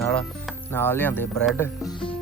ਨਾਲ ਨਾਲ ਲਿਆਂਦੇ ਬ੍ਰੈਡ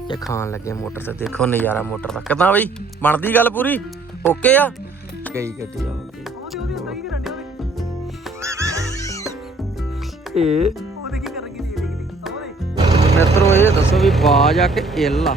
ਤੇ ਖਾਣ ਲੱਗੇ ਮੋਟਰ ਤੇ। ਦੇਖੋ ਨਜ਼ਾਰਾ ਮੋਟਰ ਦਾ। ਕਿਦਾਂ ਬਈ? ਬਣਦੀ ਗੱਲ ਪੂਰੀ? ਓਕੇ ਆ? ਗਈ ਗੱਡੀ ਆ ਇਹ ਮਿੱਤਰੋ, ਇਹ ਦੱਸੋ ਵੀ ਬਾਜ ਆ ਕਿ ਇੱਲ ਆ?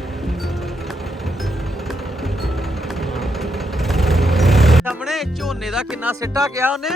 ਸਾਹਮਣੇ ਝੋਨੇ ਦਾ ਕਿੰਨਾ ਸਿੱਟਾ ਗਿਆ ਉਹਨੇ?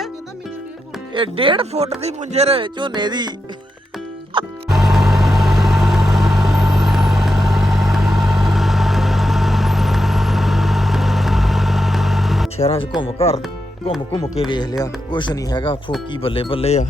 ਡੇਢ ਫੁੱਟ ਇਹ 1.5 ਫੁੱਟ ਦੀ ਮੁੰਜਰ ਝੋਨੇ ਦੀ। ਸ਼ਹਿਰਾਂ 'ਚ ਘੁੰਮ ਘਰ, ਘੁੰਮ ਘੁੰਮ ਕੇ ਵੇਖ ਲਿਆ। ਕੁਛ ਨਹੀਂ ਹੈਗਾ, ਫੋਕੀ ਬੱਲੇ ਬੱਲੇ ਆ। ਲਓ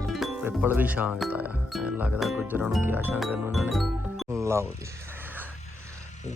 ਜੀ, ਪਿੱਪਲ ਵੀ ਛਾਂਗਦਾ ਆ। ਇਹ ਲੱਗਦਾ ਗੁੱਜਰਾਂ ਨੂੰ ਕਿਹਾ ਛਾਂਗਣ ਨੂੰ ਇਹਨਾਂ ਨੇ। ਲਓ ਜੀ,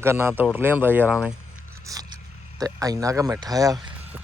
ਗੰਨਾ ਤੋੜ ਲਿਆਂਦਾ ਯਾਰਾਂ ਨੇ। ਤੇ ਇੰਨਾ ਕ ਮਿੱਠਾ ਆ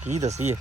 ਕੀ ਦਸੀਏ।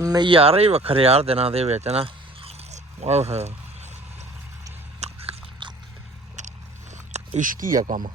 ਨਜ਼ਾਰੇ ਵੱਖਰੇ ਯਾਰ ਦਿਨਾਂ ਦੇ ਵਿੱਚ ਨਾ। ਓਹ ਇਸ਼ਕੀ ਆ ਕੰਮ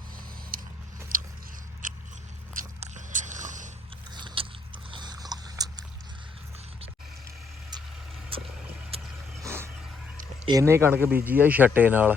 ਇਹਨੇ ਕਣਕ ਬੀਜੀ ਆ ਛੱਟੇ ਨਾਲ।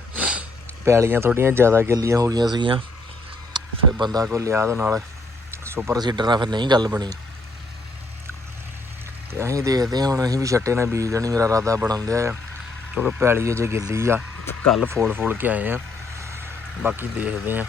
ਪੈਲੀਆਂ ਥੋੜੀਆਂ ਜ਼ਿਆਦਾ ਗਿੱਲੀਆਂ ਹੋ ਗਈਆਂ ਸੀਗੀਆਂ। ਫਿਰ ਬੰਦਾ ਕੋ ਲਿਆ ਦੇ ਨਾਲ ਸੁਪਰ ਸੀਡਰ ਨਾਲ ਫਿਰ ਨਹੀਂ ਗੱਲ ਬਣੀ। ਤੇ ਅਸੀਂ ਦੇਖਦੇ ਹਾਂ ਹੁਣ ਅਸੀਂ ਵੀ ਛੱਟੇ ਨਾਲ ਬੀਜ ਦੇਣੀ ਮੇਰਾ ਇਰਾਦਾ ਬਣਨ ਆ। ਕਿਉਂਕਿ ਪੈਲੀ ਅਜੇ ਗਿੱਲੀ ਆ। ਕੱਲ ਫੋਲ ਫੋਲ ਕੇ ਆਏ ਆ। ਬਾਕੀ ਦੇਖਦੇ ਆ।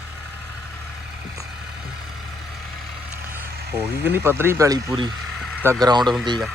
ਹੋ ਗਈ ਕਿ ਨਹੀਂ ਪੱਧਰੀ ਪੈਲੀ ਪੂਰੀ, ਤਾਂ ਗਰਾਊਂਡ ਹੁੰਦੀ ਆ।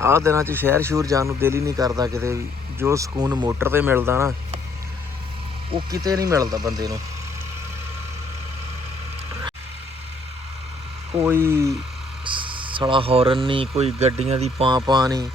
ਆਹ ਦਿਨਾਂ 'ਚ ਸ਼ਹਿਰ ਸ਼ੂਰ ਜਾਣ ਨੂੰ ਦਿਲ ਹੀ ਨਹੀਂ ਕਰਦਾ ਕਿਤੇ ਵੀ, ਜੋ ਸਕੂਨ ਮੋਟਰ ਤੇ ਮਿਲਦਾ ਨਾ, ਉਹ ਕਿਤੇ ਨਹੀਂ ਮਿਲਦਾ ਬੰਦੇ ਨੂੰ। ਕੋਈ ਸੜਾ ਹੌਰਨ ਨਹੀਂ, ਕੋਈ ਗੱਡੀਆਂ ਦੀ ਪਾਂ ਪਾਂ ਨਹੀਂ।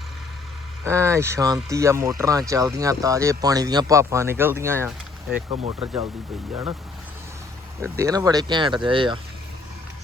ਐ ਸ਼ਾਂਤੀ ਆ, ਮੋਟਰਾਂ ਚੱਲਦੀਆਂ, ਤਾਜ਼ੇ ਪਾਣੀ ਦੀਆਂ ਭਾਪਾਂ ਨਿਕਲਦੀਆਂ ਆ। ਵੇਖੋ ਮੋਟਰ ਚੱਲਦੀ ਪਈ ਆ ਹਨਾ। ਇਹ ਦਿਨ ਬੜੇ ਘੈਂਟ ਜਏ ਆ।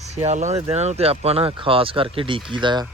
ਸਿਆਲਾਂ ਦੇ ਦਿਨਾਂ ਨੂੰ ਤੇ ਆਪਾਂ ਨਾ ਖਾਸ ਕਰਕੇ ਡੀਕੀਦਾ ਆ,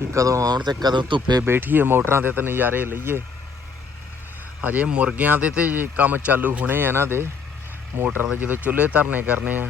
ਕਿ ਕਦੋਂ ਆਉਣ ਤੇ ਕਦੋਂ ਧੁੱਪੇ ਬੈਠੀਏ, ਮੋਟਰਾਂ ਤੇ ਤੇ ਨਜ਼ਾਰੇ ਲਈਏ। ਹਜੇ ਮੁਰਗਿਆਂ ਦੇ ਤੇ ਕੰਮ ਚਾਲੂ ਹੋਣੇ ਆ ਇਹਨਾਂ ਦੇ। ਮੋਟਰਾਂ ਦੇ ਜਦੋਂ ਚੁੱਲ੍ਹੇ ਧਰਨੇ ਕਰਨੇ ਆ।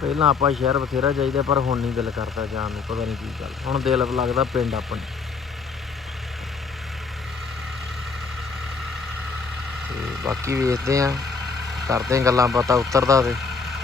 ਪਹਿਲਾਂ ਆਪਾਂ ਸ਼ਹਿਰ ਬਥੇਰਾ ਜਾਈਦਾ, ਪਰ ਹੁਣ ਨਹੀਂ ਦਿਲ ਕਰਦਾ ਜਾਣ ਨੂੰ, ਪਤਾ ਨਹੀਂ ਕੀ ਗੱਲ। ਹੁਣ ਦਿਲ ਲੱਗਦਾ ਪਿੰਡ ਆਪਣੇ। ਤੇ ਬਾਕੀ ਵੇਖਦੇ ਆ, ਕਰਦੇ ਗੱਲਾਂ ਬਾਤਾਂ ਉਤਰਦਾ ਤੇ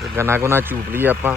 ਤੇ ਗੰਨਾ ਗੁਨਾ ਚੂਪ ਲਈ ਆਪਾਂ।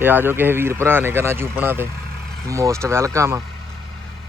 ਤੇ ਆਜੋ ਕਿਸੇ ਵੀਰ ਭਰਾ ਨੇ ਗੰਨਾ ਚੂਪਣਾ ਤੇ। Most welcome.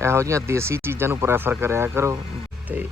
ਇਹੋ ਜਿਹੀਆਂ ਦੇਸੀ ਚੀਜ਼ਾਂ ਨੂੰ ਪ੍ਰੈਫਰ ਕਰਿਆ ਕਰੋ। ਤੇ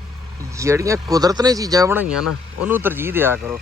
ਜਿਹੜੀਆਂ ਕੁਦਰਤ ਨੇ ਚੀਜ਼ਾਂ ਬਣਾਈਆਂ ਨਾ, ਉਹਨੂੰ ਤਰਜੀਹ ਦਿਆ ਕਰੋ।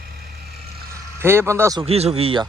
ਫੇ ਬੰਦਾ ਸੁਖੀ ਸੁਖੀ ਆ।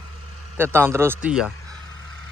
ਤੇ ਤੰਦਰੁਸਤੀ ਆ।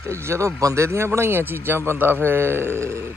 ਤੇ ਜਦੋਂ ਬੰਦੇ ਦੀਆਂ ਬਣਾਈਆਂ ਚੀਜ਼ਾਂ ਬੰਦਾ ਫੇ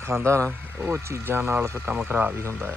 ਖਾਂਦਾ ਨਾ, ਉਹ ਚੀਜ਼ਾਂ ਨਾਲ ਫੇ ਕੰਮ ਖਰਾਬ ਹੀ ਹੁੰਦਾ ਹੈ।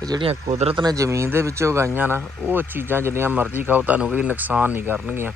ਤੇ ਜਿਹੜੀਆਂ ਕੁਦਰਤ ਨੇ ਜ਼ਮੀਨ ਦੇ ਵਿੱਚ ਉਗਾਈਆਂ ਨਾ, ਉਹ ਚੀਜ਼ਾਂ ਜਿੰਨੀਆਂ ਮਰਜ਼ੀ ਖਾਓ, ਤੁਹਾਨੂੰ ਕਦੀ ਨੁਕਸਾਨ ਨਹੀਂ ਕਰਨਗੀਆਂ।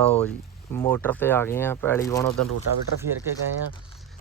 ਆਓ ਜੀ, ਮੋਟਰ ਤੇ ਆ ਗਏ ਆ, ਪੈਲੀ ਵਾਉਣ ਉਦੋਂ ਰੋਟਾਵੇਟਰ ਫੇਰ ਕੇ ਗਏ ਆ।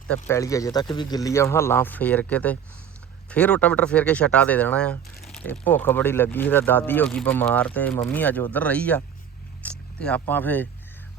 ਤੇ ਪੈਲੀ ਅਜੇ ਤੱਕ ਵੀ ਗਿੱਲੀ ਆ, ਹੁਣ ਹੱਲਾਂ ਫੇਰ ਕੇ ਤੇ ਫੇਰ ਰੋਟਾਵੇਟਰ ਫੇਰ ਕੇ ਛਟਾ ਦੇ ਦੇਣਾ ਆ। ਤੇ ਭੁੱਖ ਬੜੀ ਲੱਗੀ ਸੀ ਤੇ ਦਾਦੀ ਹੋ ਗਈ ਬਿਮਾਰ ਤੇ ਮੰਮੀ ਅੱਜ ਉਧਰ ਰਹੀ ਆ। ਤੇ ਆਪਾਂ ਫੇ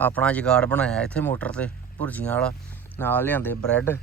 ਆਪਣਾ ਜਗਾੜ ਬਣਾਇਆ ਇੱਥੇ ਮੋਟਰ ਤੇ, ਭੁਰਜੀਆਂ ਵਾਲਾ। ਨਾਲ ਲਿਆਂਦੇ ਬ੍ਰੈਡ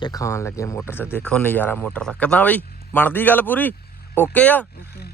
ਤੇ ਖਾਣ ਲੱਗੇ ਮੋਟਰ ਤੇ। ਦੇਖੋ ਨਜ਼ਾਰਾ ਮੋਟਰ ਦਾ। ਕਿਦਾਂ ਬਈ? ਬਣਦੀ ਗੱਲ ਪੂਰੀ? ਓਕੇ ਆ?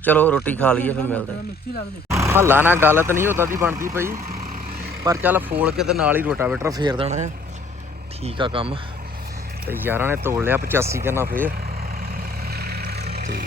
ਚਲੋ ਰੋਟੀ ਖਾ ਲਈਏ, ਫਿਰ ਮਿਲਦੇ ਹੱਲਾ ਨਾ ਗਲਤ ਨਹੀਂ ਉਦਾਂ ਦੀ ਬਣਦੀ ਪਈ। ਪਰ ਚੱਲ ਫੋਲ ਕੇ ਤੇ ਨਾਲ ਹੀ ਰੋਟਾਵੇਟਰ ਫੇਰ ਦੇਣਾ ਆ। ਠੀਕ ਆ ਕੰਮ। ਤੇ ਯਾਰਾਂ ਨੇ ਤੋੜ ਲਿਆ 85 ਕਰਨਾ ਫੇਰ। ਤੇ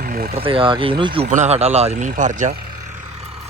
ਮੋਟਰ ਤੇ ਆ ਕੇ ਇਹਨੂੰ ਚੂਪਣਾ ਸਾਡਾ ਲਾਜ਼ਮੀ ਫਰਜ਼ ਆ।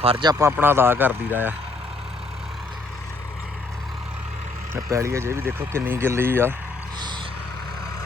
ਫਰਜ਼ ਆਪਾਂ ਆਪਣਾ ਅਦਾ ਕਰ ਦੀਦਾ ਆ ਤੇ ਪੈਲੀ ਅਜੇ ਵੀ ਦੇਖੋ ਕਿੰਨੀ ਗਿੱਲੀ ਆ।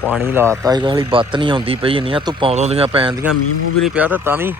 ਪਾਣੀ ਲਾਤਾ, ਇਹਦਾ ਹਲੀ ਬੱਤ ਨਹੀਂ ਆਉਂਦੀ ਪਈ, ਇੰਨੀਆਂ ਧੁੱਪਾਂ ਉਦੋਂ ਦੀਆਂ ਪੈਂਦੀਆਂ ਮੀਂਹ ਮੂੰਹ ਵੀ ਨਹੀਂ ਪਿਆ ਤਾਂ ਤਾਂ ਵੀ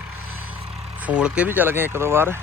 ਫੋਲ ਕੇ ਵੀ ਚੱਲ ਗਏ ਇੱਕ ਦੋ ਵਾਰ।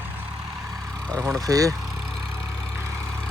ਪਰ ਹੁਣ ਫੇਰ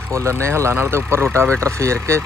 ਫੁੱਲ ਨੇ ਹੱਲਾ ਨਾਲ ਤੇ ਉੱਪਰ ਰੋਟਾਵੇਟਰ ਫੇਰ ਕੇ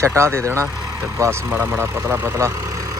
ਛਟਾ ਦੇ ਦੇਣਾ ਤੇ ਬਸ ਮਾੜਾ ਮਾੜਾ ਪਤਲਾ ਪਤਲਾ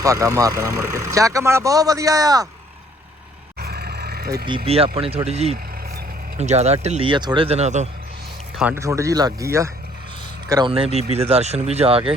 ਭਾਗਾ ਮਾਰ ਦੇਣਾ ਮੁੜ ਕੇ। ਚੱਕ ਮਾੜਾ, ਬਹੁਤ ਵਧੀਆ ਆ। ਇਹ ਬੀਬੀ ਆਪਣੀ ਥੋੜੀ ਜੀ ਜ਼ਿਆਦਾ ਢਿੱਲੀ ਆ ਥੋੜੇ ਦਿਨਾਂ ਤੋਂ। ਠੰਡ ਠੁੰਡ ਜੀ ਲੱਗ ਗਈ ਆ। ਕਰਾਉਨੇ ਬੀਬੀ ਦੇ ਦਰਸ਼ਨ ਵੀ ਜਾ ਕੇ।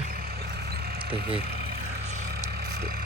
ਤੇ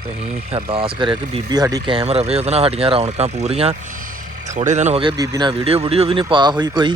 ਤੁਸੀਂ ਅਰਦਾਸ ਕਰਿਓ ਕਿ ਬੀਬੀ ਸਾਡੀ ਕਾਇਮ ਰਵੇ, ਉਹਦੇ ਨਾਲ ਸਾਡੀਆਂ ਰੌਣਕਾਂ ਪੂਰੀਆਂ। ਥੋੜੇ ਦਿਨ ਹੋ ਗਏ ਬੀਬੀ ਨਾਲ ਵੀਡੀਓ ਵੀਡੀਓ ਵੀ ਨਹੀਂ ਪਾ ਹੋਈ ਕੋਈ।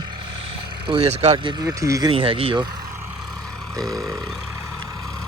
ਤੋ ਇਸ ਕਰਕੇ ਕਿ ਠੀਕ ਨਹੀਂ ਹੈਗੀ ਉਹ। ਤੇ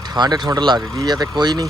ਠੰਡ ਠੁੰਡ ਲੱਗ ਗਈ ਆ ਤੇ ਕੋਈ ਨਹੀਂ।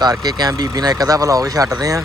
ਕਰਕੇ ਕੈਂ ਬੀਬੀ ਨਾਲ ਇੱਕ ਅੱਧਾ ਵਲੌਗ ਛੱਡਦੇ ਆ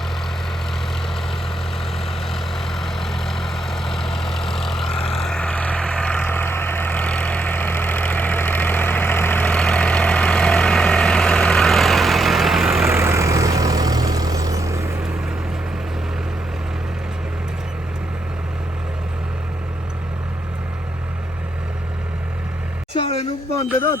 ਸਾਲੇ ਨੂੰ ਬੰਦ ਦਾ ਹੱਥ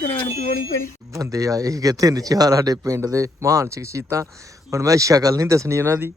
ਕਨਾਨ ਪੀਣੀ ਪੈਣੀ ਬੰਦੇ ਆਏ ਸੀਗੇ ਤਿੰਨ ਚਾਰ ਸਾਡੇ ਪਿੰਡ ਦੇ ਮਹਾਨ ਸ਼ਖਸੀਅਤਾਂ ਹੁਣ ਮੈਂ ਸ਼ਕਲ ਨਹੀਂ ਦੱਸਣੀ ਉਹਨਾਂ ਦੀ।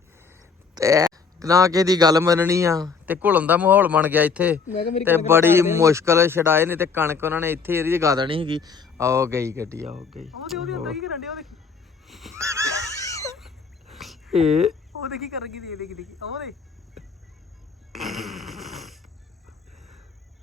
ਤੇ ਨਾ ਕਿਸੇ ਦੀ ਗੱਲ ਮੰਨਣੀ ਆ ਤੇ ਘੁਲਣ ਦਾ ਮਾਹੌਲ ਬਣ ਗਿਆ ਇੱਥੇ। ਤੇ ਬੜੀ ਮੁਸ਼ਕਲ ਛਡਾਏ ਨੇ ਤੇ ਕਣਕ ਉਹਨਾਂ ਨੇ ਇੱਥੇ ਇਹਦੀ ਗਾ ਦੇਣੀ ਸੀਗੀ। ਆਓ ਗਈ ਗੱਡੀ ਆਓ ਗਈ। ਇਹ ਦੇ ਦੇ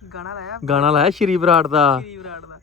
ਗਾਣਾ ਲਾਇਆ ਗਾਣਾ ਲਾਇਆ ਸ਼੍ਰੀ ਬਰਾੜ ਦਾ। ਕੀ ਵਿਰਾਟ ਦਾ।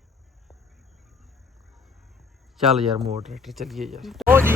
ਚੱਲ ਯਾਰ ਮੋਟਰ ਟਰੈਕਟਰ ਚੱਲੀਏ ਯਾਰ। ਉਹ ਜੀ।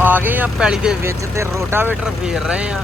ਆ ਗਏ ਆ ਪੈਲੀ ਦੇ ਵਿੱਚ ਤੇ ਰੋਟਾਵੇਟਰ ਫੇਰ ਰਹੇ ਆ।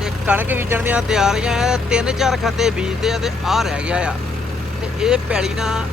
ਤੇ ਕਣਕ ਬੀਜਣ ਦੀਆਂ ਤਿਆਰੀਆਂ ਆ ਤਿੰਨ ਚਾਰ ਖੱਤੇ ਬੀਜਦੇ ਆ ਤੇ ਆ ਰਹਿ ਗਿਆ ਆ। ਤੇ ਇਹ ਪੈਲੀ ਨਾ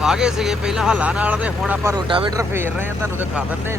ਵਾਗੇ ਸੀਗੇ ਪਹਿਲਾਂ ਹੱਲਾ ਨਾਲ ਤੇ ਹੁਣ ਆਪਾਂ ਰੋਟਾਵੇਟਰ ਫੇਰ ਰਹੇ ਆ ਤੁਹਾਨੂੰ ਦਿਖਾ ਦਿੰਦੇ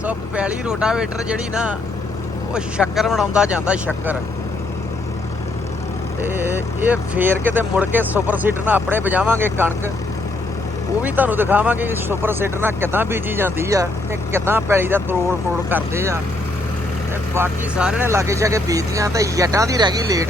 ਸੋ ਪੈਲੀ ਰੋਟਾਵੇਟਰ ਜਿਹੜੀ ਨਾ ਉਹ ਸ਼ੱਕਰ ਬਣਾਉਂਦਾ ਜਾਂਦਾ ਸ਼ੱਕਰ। ਤੇ ਇਹ ਫੇਰ ਕਿਤੇ ਮੁੜ ਕੇ ਸੁਪਰ ਸੀਡਰ ਨਾਲ ਆਪਣੇ ਵਜਾਵਾਂਗੇ ਕਣਕ, ਉਹ ਵੀ ਤੁਹਾਨੂੰ ਦਿਖਾਵਾਂਗੇ ਕਿ ਸੁਪਰ ਸੀਡਰ ਨਾਲ ਕਿੱਦਾਂ ਬੀਜੀ ਜਾਂਦੀ ਆ ਤੇ ਕਿੱਦਾਂ ਪੈਲੀ ਦਾ ਤਰੋੜ ਮਰੋੜ ਕਰਦੇ ਆ। ਤੇ ਬਾਕੀ ਸਾਰਿਆਂ ਨੇ ਲਾਗੇ ਛਾਗੇ ਬੀਜਦੀਆਂ ਤੇ ਜੱਟਾਂ ਦੀ ਰਹਿ ਗਈ ਲੇਟ।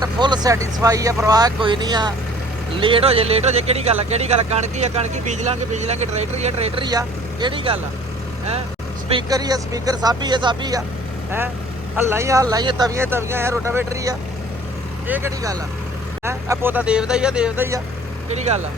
ਤੇ ਫੁੱਲ ਸੈਟੀਸਫਾਈ ਆ ਪਰਵਾਹ ਕੋਈ ਨਹੀਂ ਆ। ਲੇਟ ਹੋ ਜੇ, ਲੇਟ ਹੋ ਜੇ, ਕਿਹੜੀ ਗੱਲ ਆ? ਕਿਹੜੀ ਗੱਲ ਕਣਕ ਹੀ ਆ, ਕਣਕ ਹੀ ਬੀਜ ਲਾਂਗੇ ਬੀਜ ਲਾਂਗੇ, ਟਰੈਕਟਰ ਹੀ ਆ, ਟਰੈਕਟਰ ਹੀ ਆ। ਕਿਹੜੀ ਗੱਲ ਆ? ਹੈ? ਸਪੀਕਰ ਹੀ ਆ, ਸਪੀਕਰ ਸਾਬੀ ਆ ਸਾਬੀ ਆ। ਹੈ? ਹੱਲਾ ਹੀ ਆ, ਹੱਲਾ ਹੀ ਆ, ਤਵੀਆਂ ਤਵੀਆਂ ਆ ਰੋਟਾਵੇਟਰ ਹੀ ਆ। ਇਹ ਕਿਹੜੀ ਗੱਲ ਆ? ਹੈ? ਆ ਪੋਤਾ ਦੇਵਦਾ ਹੀ ਆ ਦੇਵਦਾ ਹੀ ਆ। ਕਿਹੜੀ ਗੱਲ ਆ?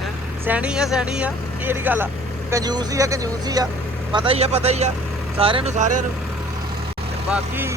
ਹੈ? ਸੈਣੀ ਆ ਸੈਣੀ ਆ। ਕਿਹੜੀ ਗੱਲ ਆ? ਕੰਜੂਸ ਹੀ ਆ ਕੰਜੂਸ ਹੀ ਆ। ਪਤਾ ਹੀ ਆ ਪਤਾ ਹੀ ਆ। ਸਾਰਿਆਂ ਨੂੰ ਸਾਰਿਆਂ ਨੂੰ। ਬਾਕੀ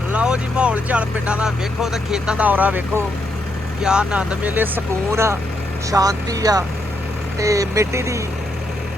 ਲਓ ਜੀ ਮਾਹੌਲ ਝਾੜ ਪਿੰਡਾਂ ਦਾ ਵੇਖੋ ਤੇ ਖੇਤਾਂ ਦਾ ਔਰਾ ਵੇਖੋ। ਕਿਆ ਆਨੰਦ ਮੇਲੇ ਸਕੂਨ ਆ ਸ਼ਾਂਤੀ ਆ। ਤੇ ਮਿੱਟੀ ਦੀ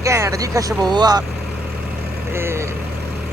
ਘੈਂਟ ਜੀ ਖੁਸ਼ਬੂ ਆ। ਤੇ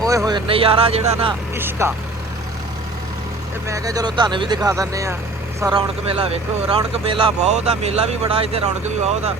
ਓਏ ਹੋਏ, ਨਜ਼ਾਰਾ ਜਿਹੜਾ ਨਾ ਇਸ਼ਕਾ ਤੇ ਮੈਂ ਕਿਹਾ ਚਲੋ ਤੁਹਾਨੂੰ ਵੀ ਦਿਖਾ ਦਿੰਨੇ ਆ ਸੋ ਰੌਣਕ ਮੇਲਾ ਵੇਖੋ। ਰੌਣਕ ਮੇਲਾ ਬਹੁਤ ਆ, ਮੇਲਾ ਵੀ ਬੜਾ ਇੱਥੇ, ਰੌਣਕ ਵੀ ਬਹੁਤ ਆ।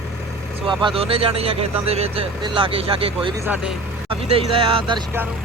ਸੋ ਆਪਾਂ ਦੋਨੇ ਜਾਣੇ ਆ ਖੇਤਾਂ ਦੇ ਵਿੱਚ ਤੇ ਲਾਗੇ ਛਾਗੇ ਕੋਈ ਨਹੀਂ ਸਾਡੇ। ਕਾਫੀ ਦੇਈਦਾ ਆ ਦਰਸ਼ਕਾਂ ਨੂੰ।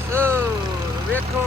ਸੋ ਵੇਖੋ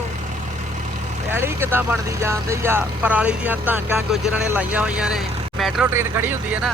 ਪੈਲੀ ਕਿੱਦਾਂ ਬਣਦੀ ਜਾਂਦੀ ਆ। ਪਰਾਲੀ ਦੀਆਂ ਧਾਂਕਾਂ ਗੁਜਰਾਂ ਨੇ ਲਾਈਆਂ ਹੋਈਆਂ ਨੇ। ਮੈਟਰੋ ਟ੍ਰੇਨ ਖੜੀ ਹੁੰਦੀ ਹੈ ਨਾ,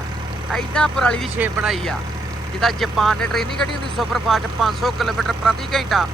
ਐਦਾਂ ਪਰਾਲੀ ਦੀ ਸ਼ੇਪ ਬਣਾਈ ਆ। ਜਿੱਦਾਂ ਜਾਪਾਨ ਨੇ ਟ੍ਰੇਨ ਨਹੀਂ ਕੱਢੀ ਹੁੰਦੀ ਸੁਪਰ ਫਾਸਟ 500 ਕਿਲੋਮੀਟਰ ਪ੍ਰਤੀ ਘੰਟਾ,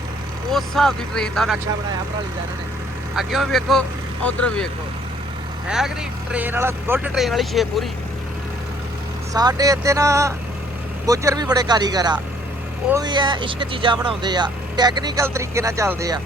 ਉਸ ਹਿਸਾਬ ਦੀ ਟ੍ਰੇਨ ਦਾ ਨਕਸ਼ਾ ਬਣਾਇਆ ਪਰਾਲੀ ਦਾ ਇਹਨਾਂ ਨੇ। ਅੱਗੇ ਵੀ ਵੇਖੋ, ਉਧਰ ਵੀ ਵੇਖੋ। ਹੈ ਕਿ ਨਹੀਂ? ਟ੍ਰੇਨ ਵਾਲਾ ਗੁੱਡ ਟ੍ਰੇਨ ਵਾਲੀ ਸ਼ੇਪ ਪੂਰੀ। ਸਾਡੇ ਇੱਥੇ ਨਾ ਗੁੱਜਰ ਵੀ ਬੜੇ ਕਾਰੀਗਰ ਆ। ਉਹ ਵੀ ਐ ਇਸ਼ਕ ਚੀਜ਼ਾਂ ਬਣਾਉਂਦੇ ਆ ਟੈਕਨੀਕਲ ਤਰੀਕੇ ਨਾਲ ਚੱਲਦੇ ਆ।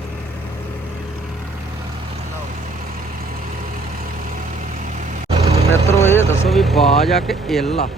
ਮਿੱਤਰੋ, ਇਹ ਦੱਸੋ ਵੀ ਬਾਜ ਆ ਕਿ ਇਲ ਆ?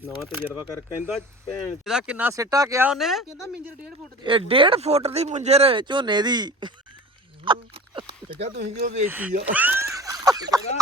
ਨਵਾਂ ਤਜਰਬਾ ਕਰ ਕਹਿੰਦਾ ਭੈਣ ਇਹਦਾ ਕਿੰਨਾ ਸਿੱਟਾ ਕਿਹਾ ਉਹਨੇ? ਕਹਿੰਦਾ ਮਿੰਜਰ 1.5 ਫੁੱਟ ਦੀ। ਇਹ 1.5 ਫੁੱਟ ਦੀ ਮੁੰਜਰ ਝੋਨੇ ਦੀ। ਤੇ ਕਹ ਤੁਸੀਂ ਕਿਉਂ ਵੇਚੀ ਆ? ਕਹਿੰਦਾ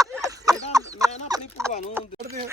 ਕਹਿੰਦਾ ਮੈਂ ਨਾ ਆਪਣੀ ਭੂਆ ਨੂੰ ਦਿੱਤੇ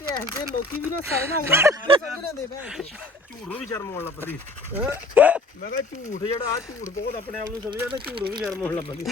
ਭੈਣ ਦੇ ਲੋਕੀ ਵੀ ਨਾ ਸਾਰੇ ਨਾਲ ਸਮਝ ਲੈਂਦੇ ਭੈਣ। ਝੂਠ ਨੂੰ ਵੀ ਸ਼ਰਮ ਆਉਣ ਲੱਪਦੀ ਮੈਂ ਕਿਹਾ ਝੂਠ ਜਿਹੜਾ ਆ ਝੂਠ ਬਹੁਤ ਆਪਣੇ ਆਪ ਨੂੰ ਸਮਝਦਾ ਤਾਂ ਝੂਠ ਨੂੰ ਵੀ ਸ਼ਰਮ ਆਉਣ ਲੱਪਦੀ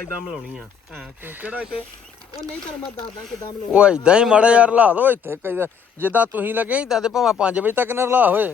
ਐਦਾਂ ਮਿਲਾਉਣੀ ਆ। ਹਾਂ ਤੇ ਕਿਹੜਾ ਇੱਥੇ ਉਹ ਨਹੀਂ ਤੈਨੂੰ ਮੈਂ ਦੱਸਦਾ ਕਿਦਾਂ ਮਿਲਾਉਣੀ ਉਹ ਇਦਾਂ ਹੀ ਮਾੜਾ ਯਾਰ ਲਾ ਦੋ ਇੱਥੇ ਕਈ ਜਿੱਦਾਂ ਤੁਸੀਂ ਲੱਗੇ ਇਦਾਂ ਤੇ ਭਾਵੇਂ 5 ਵਜੇ ਤੱਕ ਨਾ ਲਾ ਹੋਏ।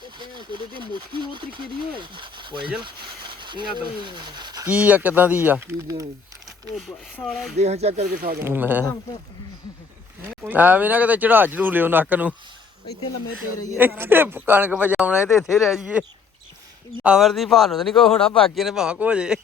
ਤੇ ਭੈਣ ਚੋ ਦੀ ਮੋਟੀ ਹੋਰ ਤਰੀਕੇ ਦੀ ਹੋਏ ਓਏ ਜਲ ਇਹ ਆ ਕੀ ਆ ਕਿਦਾਂ ਦੀ ਆ? ਉਹ ਬ- ਸਾਲਾ ਦੇਖ ਚੈੱਕ ਕਰਕੇ ਖਾ ਜਾ। ਮੈਂ ਆ ਵੀ ਨਾ ਕਿਤੇ ਚੜਾ ਚੜੂ ਲਿਓ ਨੱਕ ਨੂੰ। ਇੱਥੇ ਲੰਮੇ ਪਏ ਰਹੀਏ ਇੱਥੇ ਕਣਕ ਵਜਾਉਣਾ ਤੇ ਇੱਥੇ ਰਹਿ ਜਾਈਏ। ਅਮਰਦੀਪ ਭਾਨੂੰ ਤਾਂ ਨਹੀਂ ਕੋ ਹੋਣਾ ਬਾਕੀ ਨੇ ਭਾਵੇਂ ਕੋ ਜੇ।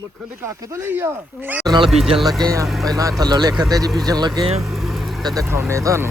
ਮੱਖਣ ਦੇ ਕਾਕੇ ਤੋਂ ਲਈ ਆ? ਨਾਲ ਬੀਜਣ ਲੱਗੇ ਆ। ਪਹਿਲਾਂ ਥੱਲੇ ਖੱਤੇ 'ਚ ਬੀਜਣ ਲੱਗੇ ਆ। ਤੇ ਦਿਖਾਉਨੇ ਤੁਹਾਨੂੰ।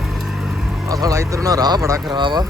ਆ ਸਾਲਾ ਇਧਰ ਨਾ ਰਾਹ ਬੜਾ ਖਰਾਬ ਆ।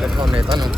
ਦਿਖਾਉਨੇ ਤੁਹਾਨੂੰ।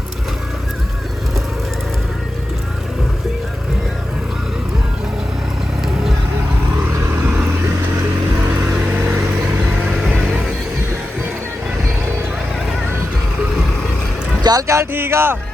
ਚੱਲ ਚੱਲ ਠੀਕ ਆ।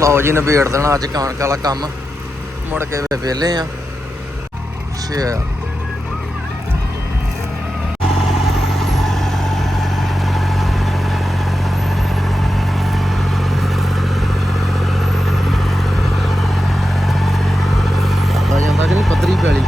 ਲਓ ਜੀ, ਨਿਬੇੜ ਦੇਣਾ ਅੱਜ ਕਣਕ ਵਾਲਾ ਕੰਮ। ਮੁੜ ਕੇ ਵੇ ਵਿਹਲੇ ਆ। ਅੱਛਾ ਜਾਂਦਾ ਕਿ ਨਹੀਂ, ਪੱਧਰੀ ਪੈਲੀ।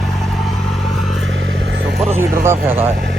ਸੁਪਰ ਸੀਡਰ ਦਾ ਫਾਇਦਾ ਹੈ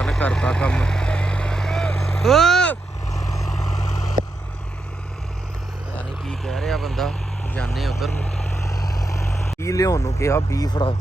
ਉਹਨੇ ਕਰਤਾ ਕੰਮ ਓ ਪਤਾ ਨਹੀਂ ਕੀ ਕਹਿ ਰਿਹਾ ਬੰਦਾ ਜਾਣੇ ਉਧਰ ਨੂੰ ਕੀ ਲਿਆਉਣ ਬੀ ਫੜਾ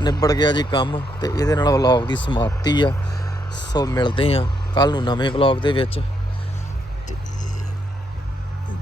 ਨਿਬੜ ਗਿਆ ਜੀ ਕੰਮ ਤੇ ਇਹਦੇ ਨਾਲ ਵਲੌਗ ਦੀ ਸਮਾਪਤੀ ਆ। ਸੋ ਮਿਲਦੇ ਆ ਕੱਲ ਨੂੰ ਨਵੇਂ ਵਲੌਗ ਦੇ ਵਿੱਚ।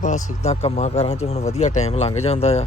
ਬਸ ਇਦਾਂ ਕੰਮਾਂ ਕਾਰਾਂ 'ਚ ਹੁਣ ਵਧੀਆ ਟਾਈਮ ਲੰਘ ਜਾਂਦਾ ਆ।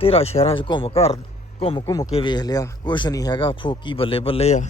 ਤੇਰਾ ਸ਼ਹਿਰਾਂ 'ਚ ਘੁੰਮ ਘਰ ਘੁੰਮ ਘੁੰਮ ਕੇ ਵੇਖ ਲਿਆ। ਕੁਛ ਨਹੀਂ ਹੈਗਾ, ਫੋਕੀ ਬੱਲੇ ਬੱਲੇ ਆ।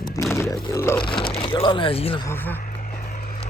ਬੀਜ ਲੈ ਕੇ ਲਓ, ਬੀਜ ਵਾਲਾ ਲੈ ਜੀ ਲਫਾਫਾ।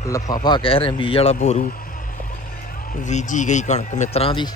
ਲਫਾਫਾ ਕਹਿ ਰਹੇ ਬੀਜ ਵਾਲਾ ਬੋਰੂ। ਬੀਜੀ ਗਈ ਕਣਕ ਮਿੱਤਰਾਂ ਦੀ।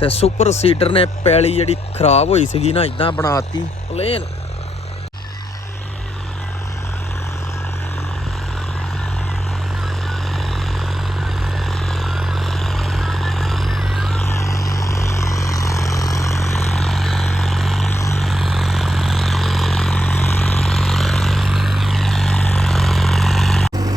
ਤੇ ਸੁਪਰ ਸੀਡਰ ਨੇ ਪੈਲੀ ਜਿਹੜੀ ਖਰਾਬ ਹੋਈ ਸੀਗੀ ਨਾ ਇਦਾਂ ਬਣਾਤੀ, ਪਲੇਨ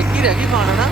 ਇੱਕ ਹੀ ਰਹਿ ਗਈ ਖਾਣਾ ਨਾ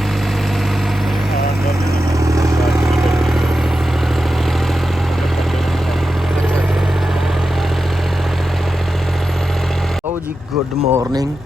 ਆਓ ਜੀ ਗੁੱਡ ਮਾਰਨਿੰਗ।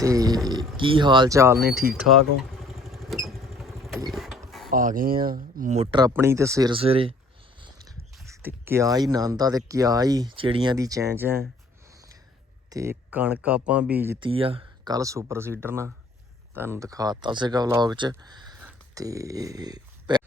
ਤੇ ਕੀ ਹਾਲ ਚਾਲ ਨੇ? ਠੀਕ ਠਾਕ ਹੋ? ਤੇ ਆ ਗਏ ਆ ਮੋਟਰ ਆਪਣੀ ਤੇ ਸਿਰ ਸਿਰੇ। ਤੇ ਕਿਆ ਹੀ ਆਨੰਦ ਆ ਤੇ ਕਿਆ ਹੀ ਚਿੜੀਆਂ ਦੀ ਚੈਂ ਚੈਂ। ਤੇ ਕਣਕ ਆਪਾਂ ਬੀਜਤੀ ਆ ਕੱਲ ਸੁਪਰ ਸੀਡਰ ਨਾਲ। ਤੁਹਾਨੂੰ ਦਿਖਾਤਾ ਸੀਗਾ ਵਲੌਗ 'ਚ। ਤੇ ਪੈ-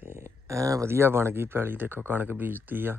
ਤੇ ਐ ਵਧੀਆ ਬਣ ਗਈ ਪੈਲੀ। ਦੇਖੋ ਕਣਕ ਬੀਜਤੀ ਆ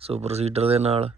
ਸੁਪਰ ਸੀਡਰ ਦੇ ਨਾਲ।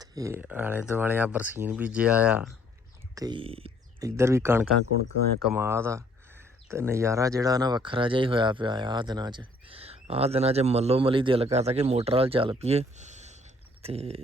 ਤੇ ਆਲੇ ਦੁਆਲੇ ਆ ਬਰਸੀਨ ਬੀਜਿਆ ਆ ਤੇ ਇੱਧਰ ਵੀ ਕਣਕਾਂ ਕੁਣਕਾਂ ਆ, ਕਮਾਦ ਆ ਤੇ ਨਜ਼ਾਰਾ ਜਿਹੜਾ ਨਾ ਵੱਖਰਾ ਜਿਹਾ ਹੀ ਹੋਇਆ ਪਿਆ ਆ ਆਹ ਦਿਨਾਂ 'ਚ। ਆਹ ਦਿਨਾਂ 'ਚ ਮੱਲੋ ਮਲੀ ਦਿਲ ਕਰਦਾ ਕਿ ਮੋਟਰ ਵਾਲ ਚੱਲ ਪਈਏ। ਤੇ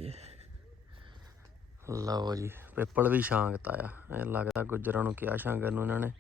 ਲਓ ਜੀ, ਪੇਪਲ ਵੀ ਸ਼ਾਂਗਤਾ ਆ। ਐ ਲੱਗਦਾ ਗੁੱਜਰਾਂ ਨੂੰ ਕਿਹਾ ਛਾਂਗਣ ਨੂੰ ਇਹਨਾਂ ਨੇ।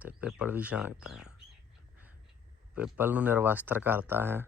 ਤੇ ਪੇਪਲ ਵੀ ਸ਼ਾਂਗਤਾ ਆ। ਪੇਪਲ ਨੂੰ ਨਿਰਵਸਤਰ ਕਰਤਾ ਹੈ।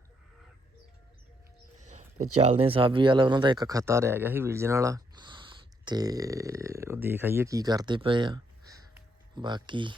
ਤੇ ਚੱਲਦੇ ਸਾਬੀ ਵਾਲਾ, ਉਹਨਾਂ ਦਾ ਇੱਕ ਖੱਤਾ ਰਹਿ ਗਿਆ ਸੀ ਵੀਰਜਨ ਵਾਲਾ। ਤੇ ਉਹ ਦੇਖ ਆਈਏ ਕੀ ਕਰਦੇ ਪਏ ਆ। ਬਾਕੀ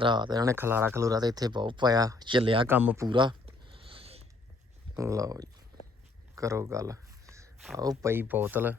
ਰਾਤ ਇਹਨਾਂ ਨੇ ਖਲਾਰਾ ਖਲੂਰਾ ਤੇ ਇੱਥੇ ਬਹੁਤ ਪਾਇਆ, ਚੱਲਿਆ ਕੰਮ ਪੂਰਾ। ਲਓ ਜੀ, ਕਰੋ ਗੱਲ। ਆਓ ਪਈ ਬੋਤਲ।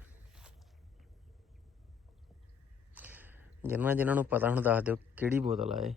ਜਿਨ੍ਹਾਂ ਜਿਨ੍ਹਾਂ ਨੂੰ ਪਤਾ ਹੁਣ ਦੱਸ ਦਿਓ ਕਿਹੜੀ ਬੋਤਲ ਆ ਇਹ।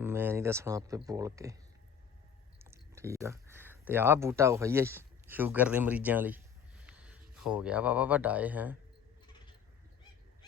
ਮੈਂ ਨਹੀਂ ਦੱਸਣਾ ਆਪੇ ਬੋਲ ਕੇ। ਠੀਕ ਆ। ਤੇ ਆਹ ਬੂਟਾ ਉਹ ਉਹੀ ਹੈ ਸ਼ੂਗਰ ਦੇ ਮਰੀਜ਼ਾਂ ਲਈ। ਹੋ ਗਿਆ ਵਾਵਾ ਵੱਡਾ ਇਹ ਹੈ।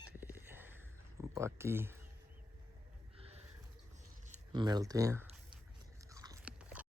ਤੇ ਬਾਕੀ ਮਿਲਦੇ ਆ